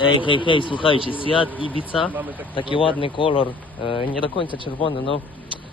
Ej, hej, hej, słuchajcie, Seat Ibiza, taki ładny kolor, e, nie do końca czerwony, no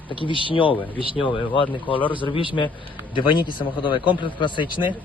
taki wiśniowy, wiśniowy, ładny kolor. Zrobiliśmy dywaniki samochodowe, komplet klasyczny,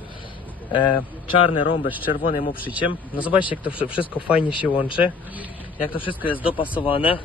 e, czarny rąbek z czerwonym obszyciem. No zobaczcie, jak to wszy- wszystko fajnie się łączy, jak to wszystko jest dopasowane,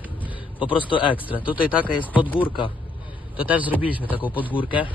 po prostu ekstra. Tutaj taka jest podgórka, to też zrobiliśmy taką podgórkę,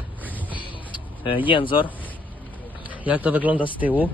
e, jęzor. Jak to wygląda z tyłu?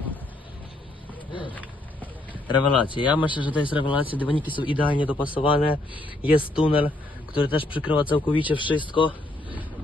Rewelacja. Ja myślę, że to jest rewelacja. Dywaniki są idealnie dopasowane. Jest tunel, który też przykrywa całkowicie wszystko.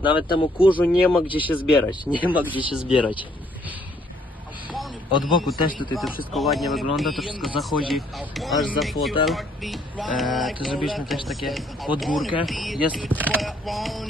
Nawet temu kurzu nie ma gdzie się zbierać. Nie ma gdzie się zbierać. Od boku też tutaj to wszystko ładnie wygląda, to wszystko zachodzi aż za fotel. E, tu zrobiliśmy też takie podgórkę. Jest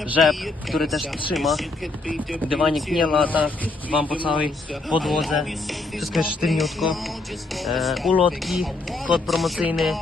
rzep, który też trzyma. Dywanik nie lata wam po całej podłodze. Wszystko jest sztywniutko. E, ulotki, kod promocyjny.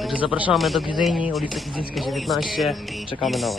Także zapraszamy do Gdyni, ulica Gdyńska 19. Czekamy na Was.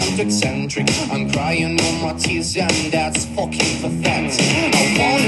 I'm crying all my tears, and that's fucking pathetic. I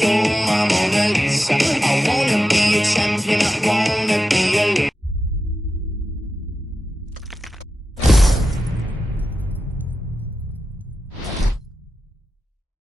Oh, mama.